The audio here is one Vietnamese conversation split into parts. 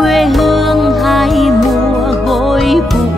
quê hương hai mùa gối vụ.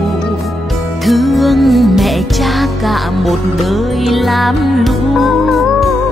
Thương mẹ cha cả một đời làm lũ.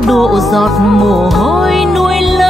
Độ giọt mồ hôi nuôi lớn.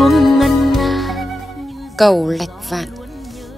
Chuông ngân nga Cầu Lạch Vạn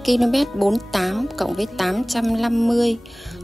km 48 cộng với 850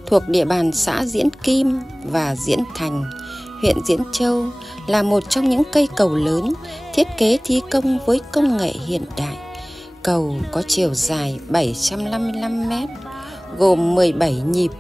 thuộc địa bàn xã Diễn Kim và Diễn Thành, huyện Diễn Châu là một trong những cây cầu lớn thiết kế thi công với công nghệ hiện đại. Cầu có chiều dài 755 m, gồm 17 nhịp,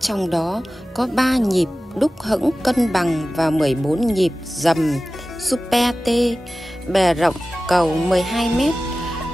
trong đó có 3 nhịp đúc hững cân bằng và 14 nhịp dầm Super T, bề rộng cầu 12 m.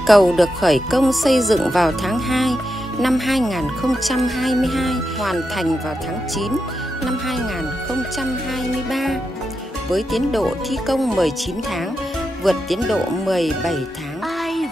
Cầu được khởi công xây dựng vào tháng 2 năm 2022, hoàn thành vào tháng 9 năm 2023 với tiến độ thi công 19 tháng, vượt tiến độ 17 tháng.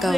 Cầu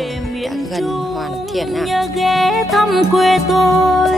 đã gần hoàn thiện ạ. nhớ ghé thăm quê tôi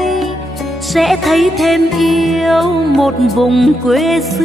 sẽ thấy thêm yêu một vùng quê xứ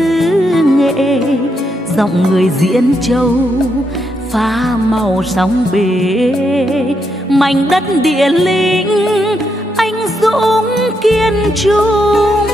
nghệ giọng người diễn châu, pha màu sóng bể. Mảnh đất địa linh, anh dũng kiên trung.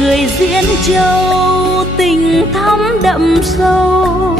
Người diễn châu tình thắm đậm sâu.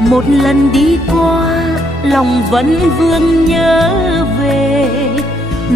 Một lần đi qua, lòng vẫn vương nhớ về.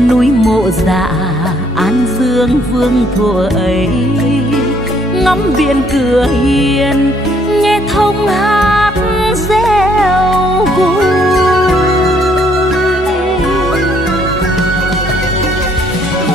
Núi mộ dạ an dương vương thuở ấy. Ngắm biển cửa hiền nghe thông hát reo vui.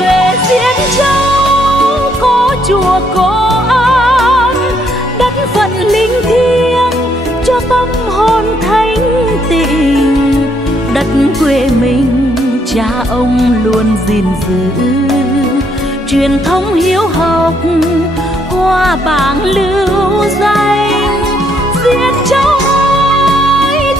Về diễn châu, có chùa, có an, đất phận linh thiêng, cho tâm hồn thánh tịnh. Đất quê mình, cha ông luôn gìn giữ. Truyền thống hiếu học, hoa bảng lưu danh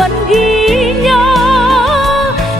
luôn ghi nhớ.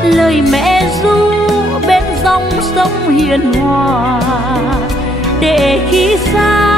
Lời mẹ ru bên dòng sông hiền hòa để khi xa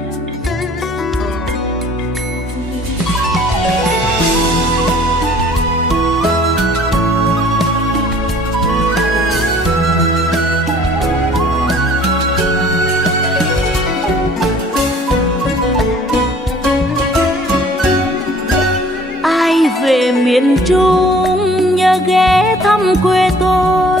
miền trung nhớ ghé thăm quê tôi,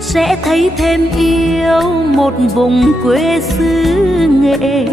sẽ thấy thêm yêu một vùng quê xứ nghệ.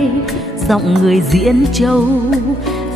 Giọng người diễn châu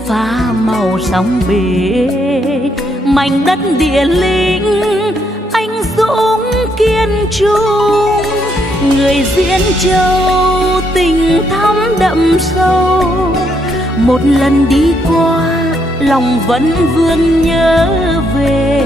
pha màu sóng bể, mảnh đất địa linh anh dũng kiên trung. Người diễn châu tình thắm đậm sâu, một lần đi qua lòng vẫn vương nhớ về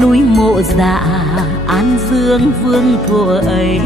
núi mộ dạ an dương vương thuở ấy.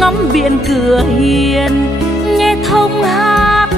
Ngắm biển cửa hiền, nghe thông hát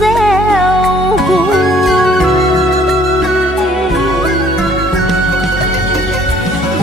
reo vui.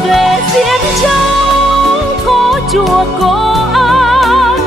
Về diễn châu có chùa có an,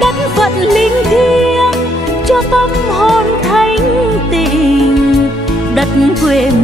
đất phận linh thiêng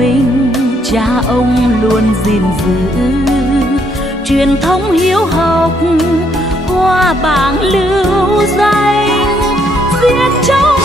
mình, cha ông luôn gìn giữ. Truyền thống hiếu học, hoa bảng lưu danh. Giết cháu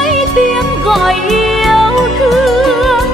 ơi, tiếng gọi yêu thương.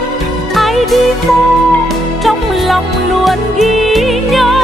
Ai đi qua, trong lòng luôn ghi nhớ.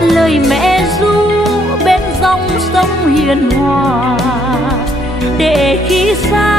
Lời mẹ ru bên dòng sông hiền hòa. Để khi xa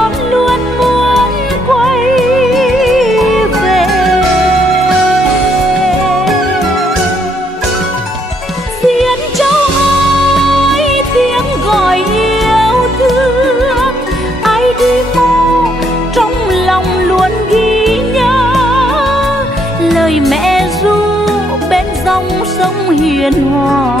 sống hiền hòa.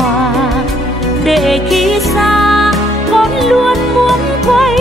Để khi xa, con luôn muốn quay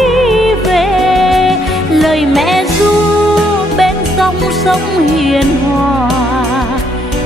về. Lời mẹ ru bên sông sống hiền hòa.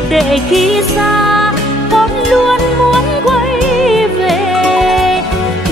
Để khi xa, con luôn muốn quay về.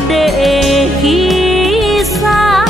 Để khi xa.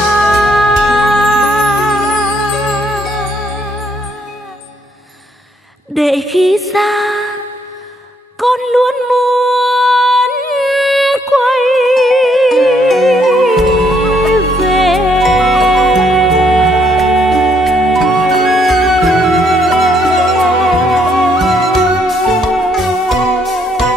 Để khi xa con luôn muốn